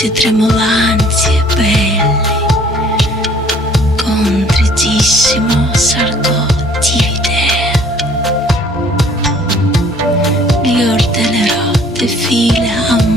flutti tremolanti e belli. Contritissimo salgo di idea gli ordenerò de file amor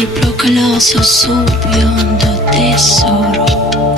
il procoloso suo biondo tesoro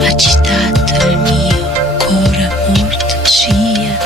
agitato il mio cuore morto cia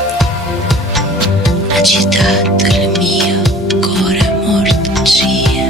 agitato il mio cuore morto cia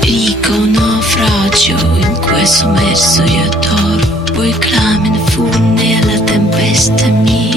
Dico un naufragio in cui sommerso io adoro poi clamen fu nella tempesta mia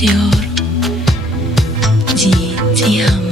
de oro de te amo.